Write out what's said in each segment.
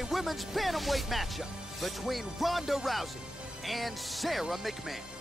a women's bantamweight matchup between Ronda Rousey and Sara McMann.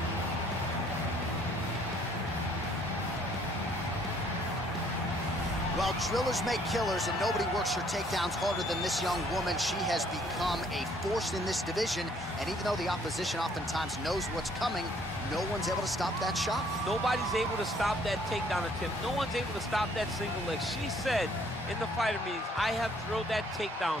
Drillers make killers and nobody works her takedowns harder than this young woman, she has become a force in this division. And even though the opposition oftentimes knows what's coming, no one's able to stop that shot. Nobody's able to stop that takedown attempt. No one's able to stop that single leg. She said in the fighter meetings, I have drilled that takedown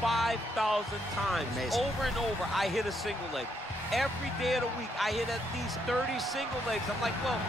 5,000 times. Amazing. Over and over, I hit a single leg. Every day of the week, I hit at least 30 single legs. I'm like, well,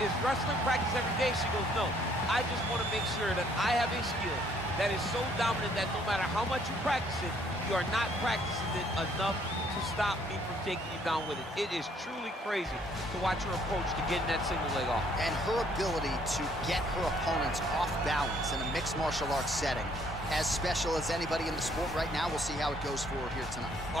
is wrestling practice every day? She goes, no. I just want to make sure that I have a skill that is so dominant that no matter how much you practice it, you are not practicing it enough to stop me from taking you down with it. It is truly crazy to watch her approach to getting that single leg off. And her ability to get her opponents off balance in a mixed martial arts setting as special as anybody in the sport right now. We'll see how it goes for her here tonight. All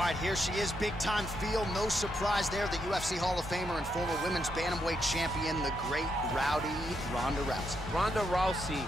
right, here she is, big time feel. No surprise there, the UFC Hall of Famer and former women's bantamweight champion, the great rowdy Ronda Rousey. Ronda Rousey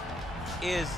is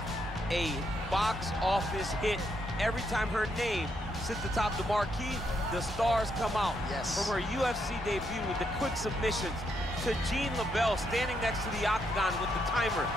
a box office hit. Every time her name sits atop the marquee, the stars come out. Yes. From her UFC debut with the quick submissions to Gene LeBell standing next to the octagon with the timer.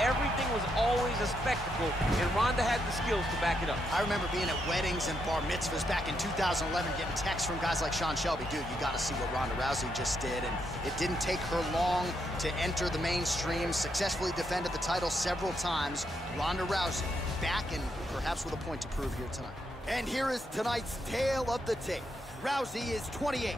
Everything was always a spectacle, and Ronda had the skills to back it up. I remember being at weddings and bar mitzvahs back in 2011, getting texts from guys like Sean Shelby, dude, you gotta see what Ronda Rousey just did, and it didn't take her long to enter the mainstream, successfully defended the title several times. Ronda Rousey back and perhaps with a point to prove here tonight. And here is tonight's tale of the tape. Rousey is 28,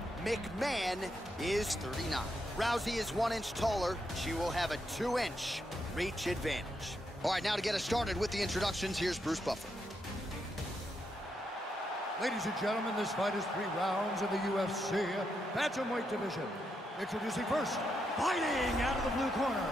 McMann is 39. Rousey is one inch taller. She will have a two inch reach advantage. All right, now to get us started with the introductions, here's Bruce Buffer. Ladies and gentlemen, this fight is three rounds in the UFC Bantamweight division. Introducing first, fighting out of the blue corner,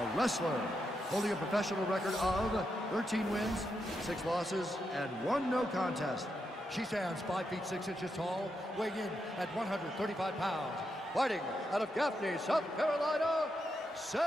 a wrestler holding a professional record of 13 wins, 6 losses, and 1 no contest. She stands 5 feet 6 inches tall, weighing in at 135 pounds. Fighting out of Gaffney, South Carolina, Sara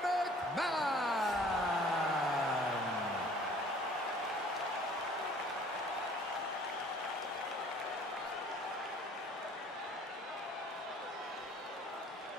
McMann.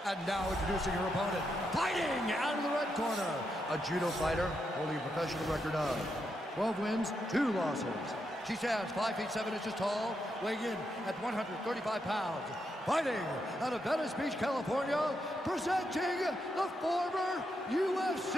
And now introducing her opponent, fighting out of the red corner, a judo fighter holding a professional record of 12 wins, 2 losses. She stands 5 feet 7 inches tall, weighing in at 135 pounds. Fighting out of Venice Beach, California, presenting the former UFC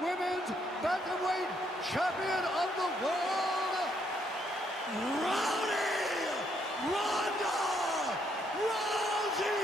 Women's Bantamweight Champion of the World, Rowdy Ronda Rousey!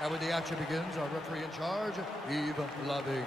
And when the action begins, our referee in charge, Eve Loving.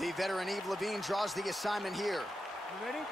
The veteran Eve Levine draws the assignment here. You ready?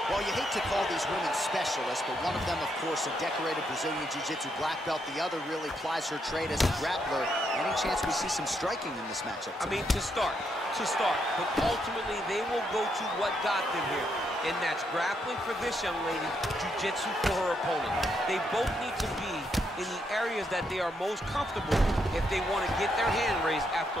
Well, you hate to call these women specialists, but one of them, of course, a decorated Brazilian Jiu-Jitsu black belt. The other really plies her trade as a grappler. Any chance we see some striking in this matchup? I mean, to start, to start, but ultimately they will go to what got them here, and that's grappling for this young lady, jiu-jitsu for her opponent. They both need to be in the areas that they are most comfortable if they want to get their hand raised after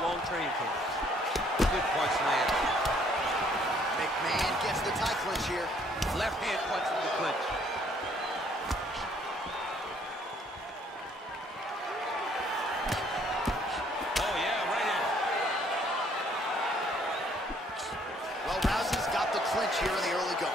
long training camps. Good punch land. McMann gets the tie clinch here. Left hand punch from the clinch. Oh, yeah, right hand. Well, Rousey's got the clinch here in the early going.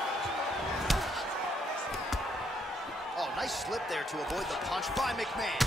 Oh, nice slip there to avoid the punch by McMann.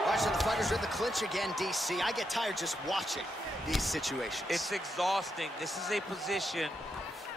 All right, so the fighters are in the clinch again, DC. I get tired just watching these situations. It's exhausting. This is a position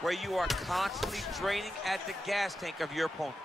where you are constantly draining at the gas tank of your opponent.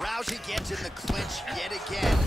Rousey gets in the clinch yet again.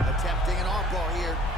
Attempting an armbar here.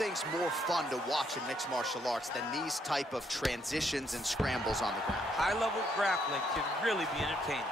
Things more fun to watch in mixed martial arts than these type of transitions and scrambles on the ground. High-level grappling can really be entertaining.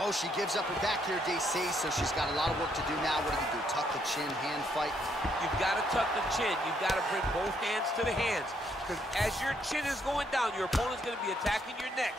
Oh, she gives up her back here, DC, so she's got a lot of work to do now. What do you do? Tuck the chin, hand fight? You've got to tuck the chin. You've got to bring both hands to the hands. Because as your chin is going down, your opponent's going to be attacking your neck.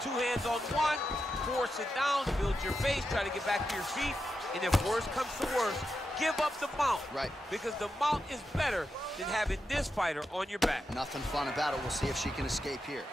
Two hands on one, force it down, build your base, try to get back to your feet. And if worse comes to worse, give up the mount. Right. Because the mount is better than having this fighter on your back. Nothing fun about it. We'll see if she can escape here.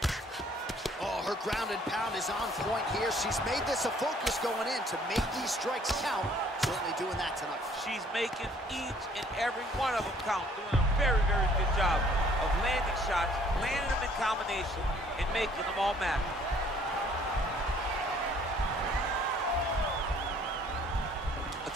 Oh, her ground and pound is on point here. She's made this a focus going in to make these strikes count. Certainly doing that tonight. She's making each and every one of them count, doing a very, very good job of landing shots, landing them in combination, and making them all matter.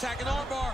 Attacking armbar.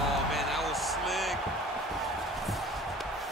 Oh, man, that was slick.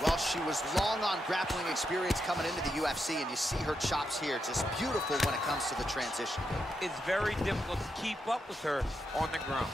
Well, she was long on grappling experience coming into the UFC, and you see her chops here. Just beautiful when it comes to the transition. It's very difficult to keep up with her on the ground.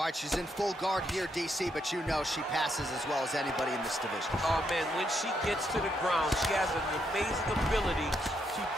All right, she's in full guard here, DC, but you know she passes as well as anybody in this division. Oh, man, when she gets to the ground, she has an amazing ability to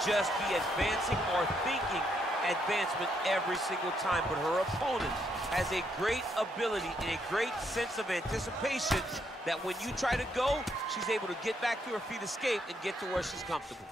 just be advancing or thinking advancement every single time. But her opponent has a great ability and a great sense of anticipation that when you try to go, she's able to get back to her feet, escape, and get to where she's comfortable.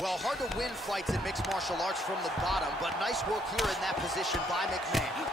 Well, hard to win fights in mixed martial arts from the bottom, but nice work here in that position by McMann.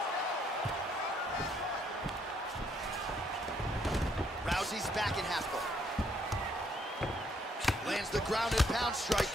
Rousey's back in half guard. Lands the ground and pound strike.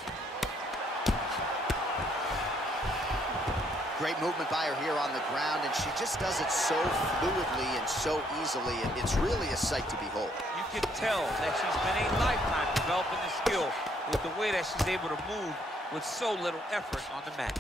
Great movement by her here on the ground, and she just does it so fluidly and so easily. And it's really a sight to behold. You can tell that she's been a lifetime developing the skill with the way that she's able to move with so little effort on the mat.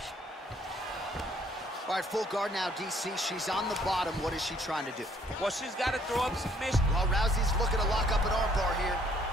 All right, full guard now, DC. She's on the bottom. What is she trying to do? Well, she's got to throw up submission. Well, Rousey's looking to lock up an armbar here.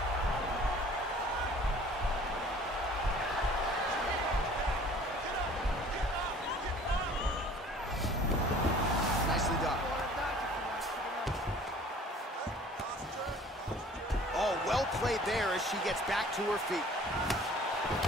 To her feet.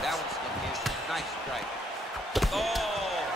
That was a nice strike. Oh!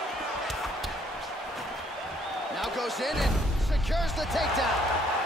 Now goes in and secures the takedown.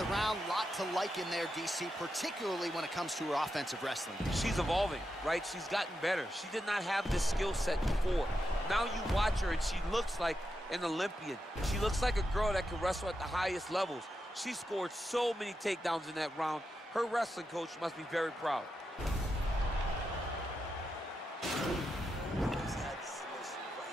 The round. Lot to like in there, DC, particularly when it comes to her offensive wrestling. She's evolving, right? She's gotten better. She did not have this skill set before. Now you watch her and she looks like an Olympian. She looks like a girl that can wrestle at the highest levels. She scored so many takedowns in that round. Her wrestling coach must be very proud.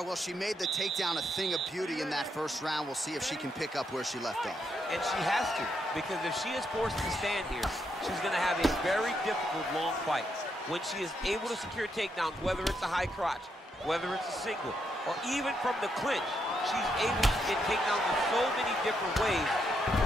Well, she made the takedown a thing of beauty in that first round. We'll see if she can pick up where she left off. And she has to, because if she is forced to stand here, she's going to have a very difficult long fight. When she is able to secure takedowns, whether it's a high crotch, whether it's a single, or even from the clinch, she's able to get takedowns in so many different ways.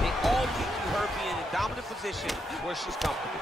They all lead to her being in a dominant position where she's comfortable.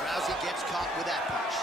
Rousey gets caught with that punch.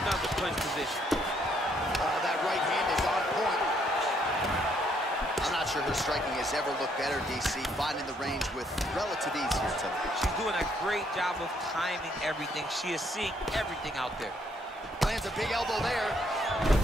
Another clinch position. Oh, that right hand is on point. I'm not sure her striking has ever looked better, DC, finding the range with relative ease here tonight. She's doing a great job of timing everything. She is seeing everything out there. Lands a big elbow there.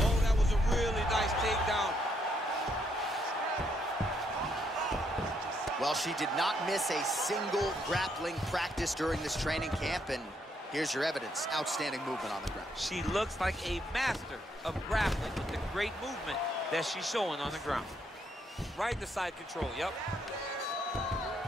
Oh, that was a really nice takedown. Well, she did not miss a single grappling practice during this training camp, and Here's your evidence. Outstanding movement on the ground. She looks like a master of grappling with the great movement that she's showing on the ground. Right to side control, yep.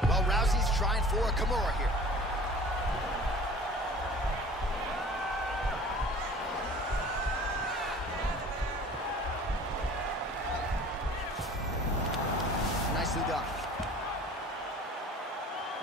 Well, Rousey's trying for a Kimura here. Nicely done.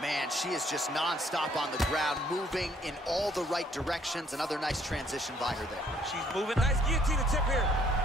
Man, she is just nonstop on the ground, moving in all the right directions. Another nice transition by her there. She's moving Nice guillotine tip here.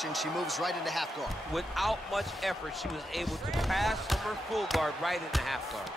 Conviction, she moves right into half guard. Without much effort, she was able to pass from her full guard right into half guard.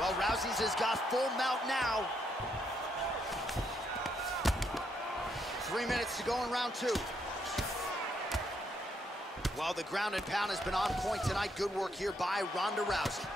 Well, Rousey's has got full mount now. Three minutes to go in round two. Well, the ground and pound has been on point tonight. Good work here by Ronda Rousey.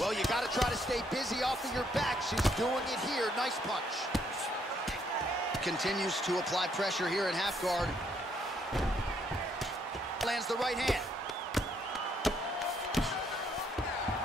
Well, you got to try to stay busy off of your back. She's doing it here. Nice punch. Continues to apply pressure here in half guard. Lands the right hand.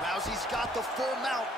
Rousey's got the full mount.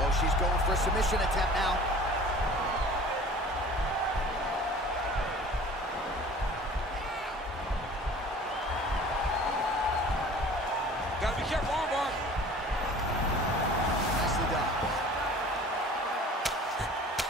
Oh, she's going for a submission attempt now. Gotta be careful, armbar. Nicely done.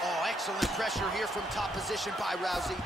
Oh, excellent pressure here from top position by Rousey.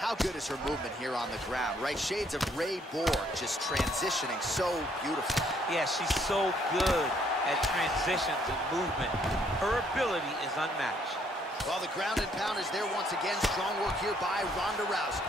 How good is her movement here on the ground, right? Shades of Ray Borg just transitioning so beautiful. Yeah, she's so good at transitions and movement. Her ability is unmatched. Well, the ground and pound is there once again. Strong work here by Ronda Rousey.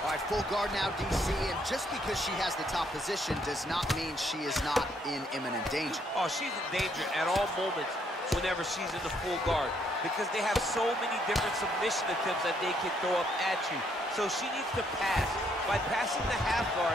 All right, full guard now, DC, and just because she has the top position does not mean she is not in imminent danger. Oh, she's in danger at all moments whenever she's in the full guard because they have so many different submission attempts that they can throw up at you. So she needs to pass. By passing the half guard,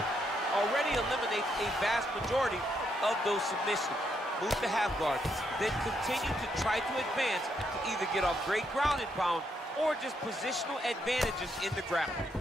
already eliminates a vast majority of those submissions. Move to half guard, then continue to try to advance to either get off great ground and pound or just positional advantages in the grappling.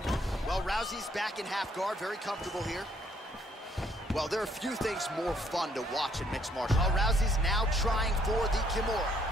Well, Rousey's back in half guard, very comfortable here. Well, there are a few things more fun to watch in mixed martial. Well, Rousey's now trying for the Kimura.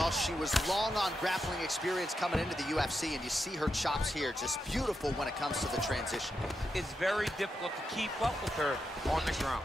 Well, she was long on grappling experience coming into the UFC, and you see her chops here, just beautiful when it comes to the transition. It's very difficult to keep up with her on the ground.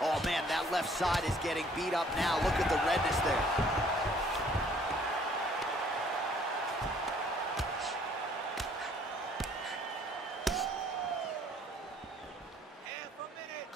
Oh, man, that left side is getting beat up now. Look at the redness there.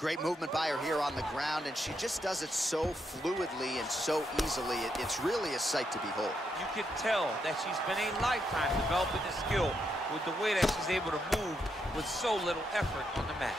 Great movement by her here on the ground, and she just does it so fluidly and so easily. It- it's really a sight to behold. You can tell that she's been a lifetime developing the skill with the way that she's able to move with so little effort on the mat.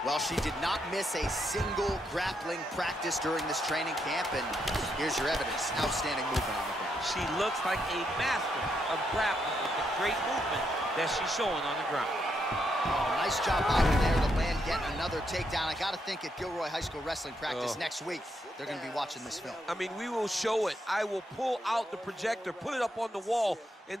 Well, she did not miss a single grappling practice during this training camp, and here's your evidence. Outstanding movement on the ground. She looks like a master of grappling with the great movement that she's showing on the ground. Oh, nice job by her there to land getting another takedown. I got to think at Gilroy High School wrestling practice Oh. next week, they're going to be watching this film. I mean, we will show it. I will pull out the projector, put it up on the wall, and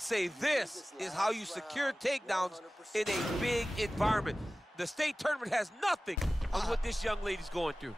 say, this is how you secure takedowns in a big environment. The state tournament has nothing on what this young lady's going through.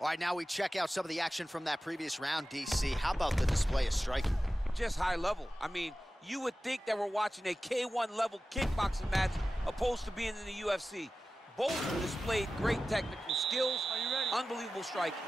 All right, now we check out some of the action from that previous round, DC. How about the display of striking? Just high level. I mean, you would think that we're watching a K1 level kickboxing match opposed to being in the UFC. Both displayed great technical skills, unbelievable striking.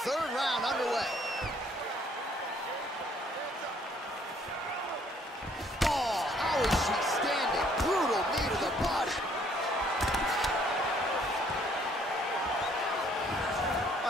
Third round underway. Oh, how is she standing? Brutal knee to the body.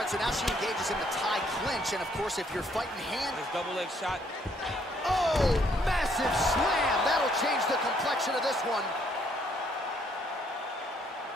so now she engages in the tie clinch, and of course, if you're fighting hand... This double leg shot. Oh, massive slam! That'll change the complexion of this one.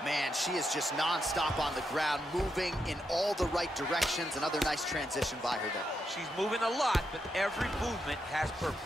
Man, she is just nonstop on the ground, moving in all the right directions. Another nice transition by her there. She's moving a lot, but every movement has purpose.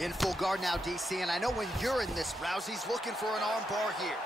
In full guard now, DC, and I know when you're in this, Rousey's looking for an arm bar here.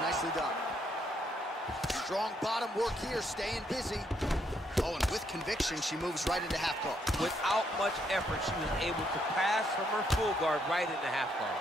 Nicely done. Strong bottom work here, staying busy. Oh, and with conviction, she moves right into half guard. Without much effort, she was able to pass from her full guard right into half guard.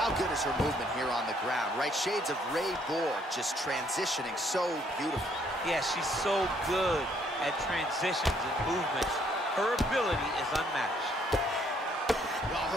How good is her movement here on the ground, right? Shades of Ray Borg just transitioning so beautiful. Yeah, she's so good at transitions and movements. Her ability is unmatched.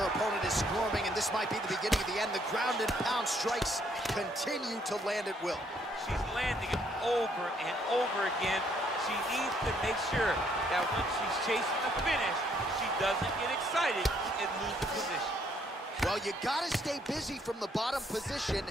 Her opponent is squirming, and this might be the beginning of the end, the ground and pound strikes continue to land at will. She's landing it over and over again. She needs to make sure that when she's chasing the finish, she doesn't get excited and lose the position. Well, you gotta stay busy from the bottom position.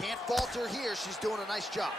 Can't falter here. She's doing a nice job.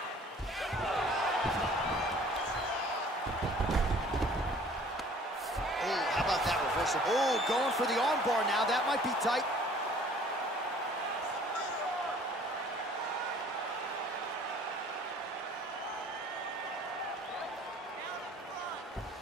About that reversal? Oh, going for the armbar now. That might be tight.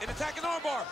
An attacking armbar.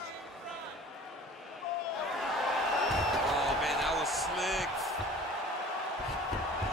Oh, man, that was slick.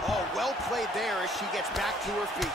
Oh, well played there as she gets back to her feet.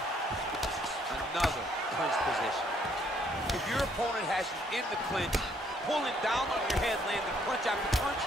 Another clinch position. If your opponent has you in the clinch, pulling down on your head, landing punch after punch,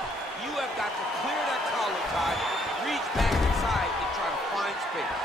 you have got to clear that collar tie, reach back inside, and try to find space.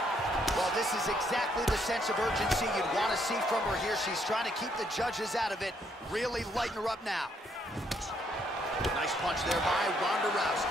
Well, this is exactly the sense of urgency you'd want to see from her here. She's trying to keep the judges out of it, really lighten her up now. Nice punch there by Ronda Rousey.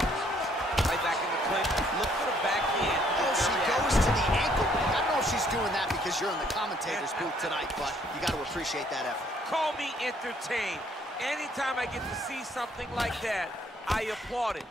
Right back in the clinch. Look for the back backhand. Oh, she goes to the ankle. I don't know if she's doing that because you're in the commentator's booth tonight, but you got to appreciate that effort. Call me entertained. Anytime I get to see something like that, I applaud it.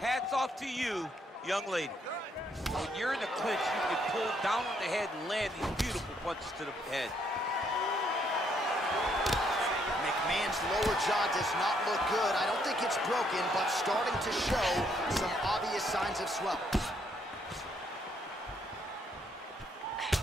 Hats off to you, young lady. When you're in the clinch, you can pull down on the head and land these beautiful punches to the head. McMann's lower jaw does not look good. I don't think it's broken, but starting to show some obvious signs of swelling.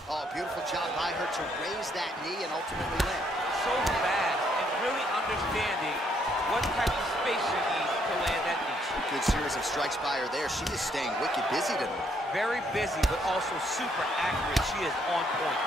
Oh, beautiful job by her to raise that knee and ultimately land. So really understanding what type of space you need to land that knee. Good series of strikes by her there. She is staying wicked busy tonight. Very busy, but also super accurate. She is on point.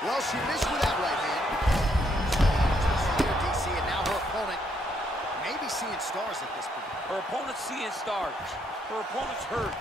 Well, she missed with that right hand. Here, DC, and now her opponent may be seeing stars at this point. Her opponent's seeing stars. Her opponent's hurt.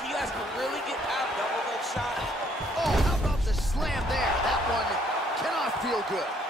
She has to really get out double leg shot. Oh, how about the slam there? That one cannot feel good.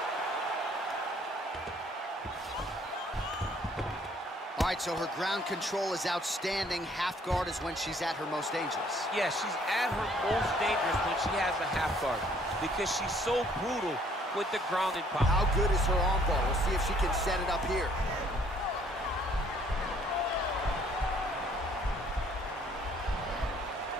All right, so her ground control is outstanding. Half guard is when she's at her most dangerous. Yeah, she's at her most dangerous when she has a half guard because she's so brutal with the ground and pound. How good is her armbar? We'll see if she can set it up here.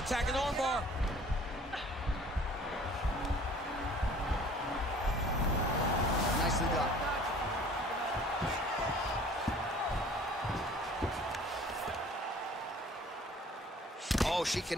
Attacking armbar.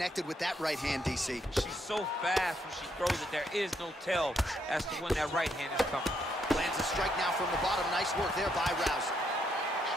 Connected with that right hand, DC. She's so fast when she throws it, there is no tell as to when that right hand is coming. Lands a strike now from the bottom. Nice work there by Rousey.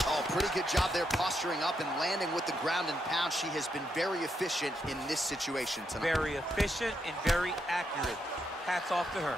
Oh, pretty good job there posturing up and landing with the ground and pound. She has been very efficient in this situation tonight. Very efficient and very accurate. Hats off to her.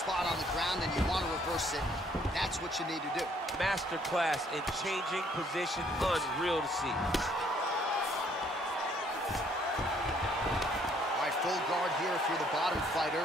Spot on the ground and you want to reverse it, that's what you need to do. Masterclass in changing position, unreal to see. All right, full guard here if you're the bottom fighter.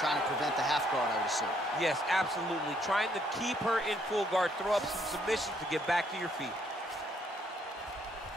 Trying to prevent the half guard, I would assume. Yes, absolutely. Trying to keep her in full guard, throw up some submissions to get back to your feet.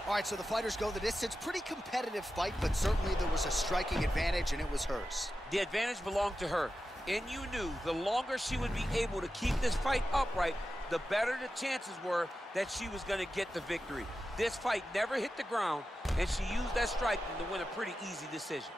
All right, so the fighters go the distance. Pretty competitive fight, but certainly there was a striking advantage, and it was hers. The advantage belonged to her. And you knew the longer she would be able to keep this fight upright, the better the chances were that she was going to get the victory. This fight never hit the ground, and she used that striking to win a pretty easy decision.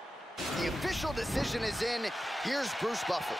The official decision is in. Here's Bruce Buffer.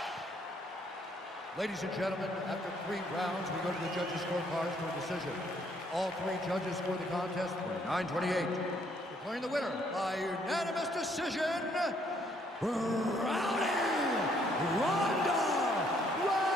Ladies and gentlemen, after three rounds, we go to the judges' scorecards for a decision. All three judges scored the contest 29-28. Declaring the winner by unanimous decision, Rowdy Ronda Rousey!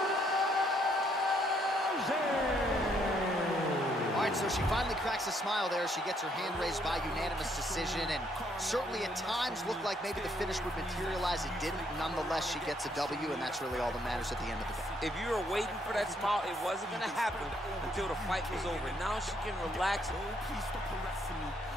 All right, so she finally cracks a smile there. She gets her hand raised by unanimous decision, and certainly at times looked like maybe the finish would materialize. It didn't. Nonetheless, she gets a W, and that's really all that matters at the end of the day. If you were waiting for that smile, it wasn't going to happen until the fight was over. Now she can relax.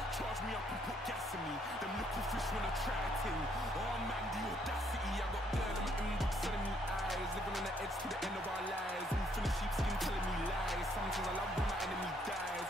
Charge me up and put gas in me. Them little fish wanna try ting. Oh man, the audacity. I got girl in my inbox telling me eyes. Living on the edge to the end of our lives. Infinite sheepskin telling me lies. Sometimes I love when my enemy dies.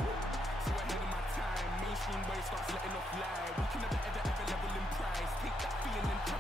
So ahead of my time. Mainstream boy starts letting off lies. We can never ever ever level in price. Take that feeling and travel.